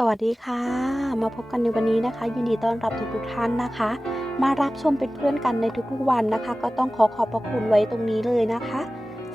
สวัสดีค่ะ มาพบกันในวันนี้นะคะ ยินดีต้อนรับทุกๆท่านนะคะ มารับชมเป็นเพื่อนกันในทุกๆวันนะคะ ก็ต้องขอขอบพระคุณไว้ตรงนี้เลยนะคะ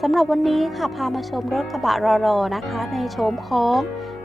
สำหรับวันนี้ค่ะพามาชมรถกระบะรอๆนะคะ ในโฉมของ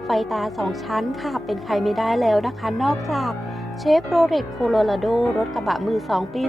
ไฟตา 2 ชั้นค่ะ เป็นใครไม่ได้แล้วนะคะ นอกจากเชฟโรเลตโคโลราโดรถกระบะมือ 2 ปี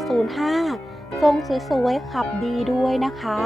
05 ทรงสวยๆขับดีด้วยนะคะ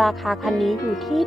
ราคาคันนี้อยู่ที่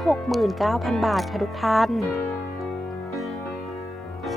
169,000 บาทค่ะทุกท่าน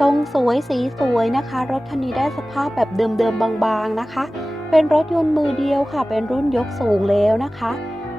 ทรงสวยสีสวยนะคะ รถคันนี้ได้สภาพแบบเดิมๆบางๆนะคะ เป็นรถยนต์มือเดียวค่ะ เป็นรุ่นยกสูงแล้วนะคะ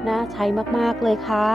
น่าใช้มากๆเลยค่ะ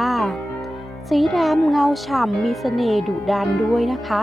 สีดำเงาฉ่ำมีเสน่ห์ดุดันด้วยนะคะ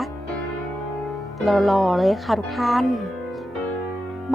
หล่อๆเลยค่ะทุกท่าน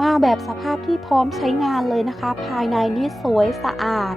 มาแบบสภาพที่พร้อมใช้งานเลยนะคะ ภายในนี่สวยสะอาด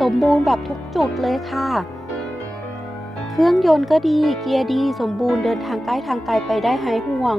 สมบูรณ์แบบทุกจุดเลยค่ะ เครื่องยนต์ก็ดี เกียร์ดี สมบูรณ์เดินทางใกล้ทางไกลไปได้หายห่วง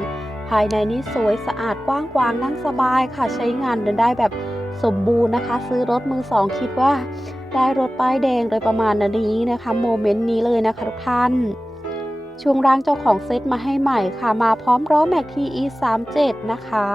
ภายในนี้สวยสะอาดกว้างกวางนั่งสบายค่ะใช้งานเดินได้แบบสมบูรณ์นะคะ ซื้อรถมือสองคิดว่า ได้รถป้ายแดงโดยประมาณนี้นะคะโมเมนต์นี้เลยนะคะทุกท่านช่วงล่างเจ้าของเซตมาให้ใหม่ค่ะ มาพร้อมล้อแม็กทีอี37นะคะ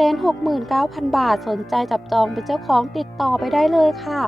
169,000 บาทสนใจจับจองเป็นเจ้าของติดต่อไปได้เลยค่ะ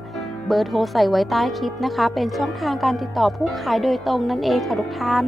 เบอร์โทรใส่ไว้ใต้คลิปนะคะ เป็นช่องทางการติดต่อผู้ขายโดยตรงนั่นเองค่ะทุกท่าน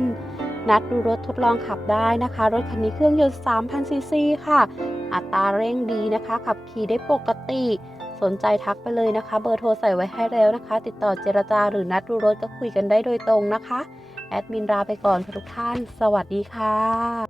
นัดดูรถทดลองขับได้นะคะ รถคันนี้เครื่องยนต์ 3,000 ซีซีค่ะ อัตราเร่งดีนะคะ ขับขี่ได้ปกติ สนใจทักไปเลยนะคะ เบอร์โทรใส่ไว้ให้แล้วนะคะ ติดต่อเจรจาหรือนัดดูรถก็คุยกันได้โดยตรงนะคะ แอดมินลาไปก่อนค่ะทุกท่าน สวัสดีค่ะ